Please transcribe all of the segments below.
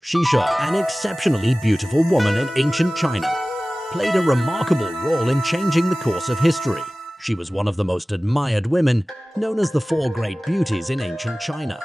Xi an exceptionally beautiful woman in ancient China, played a remarkable role in changing the course of history. She was one of the most admired women, known as the Four Great Beauties in ancient China.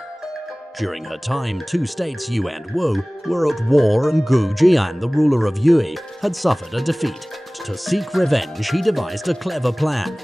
During her time, two states, Yue and Wu, were at war and Goujian, the ruler of Yue, had suffered a defeat. To seek revenge, he devised a clever plan.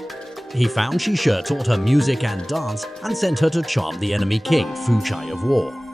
He found Xi Shi taught her music and dance and sent her to charm the enemy king, Fu Chai of Wu.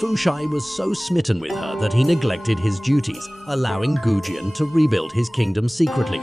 Fu Chai was so smitten with her that he neglected his duties, allowing Goujian to rebuild his kingdom secretly.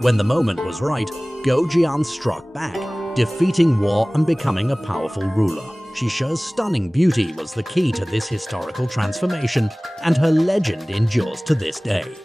When the moment was right, Goujian struck back, defeating Wu and becoming a powerful ruler. Xi Shi's stunning beauty was the key to this historical transformation, and her legend endures to this day.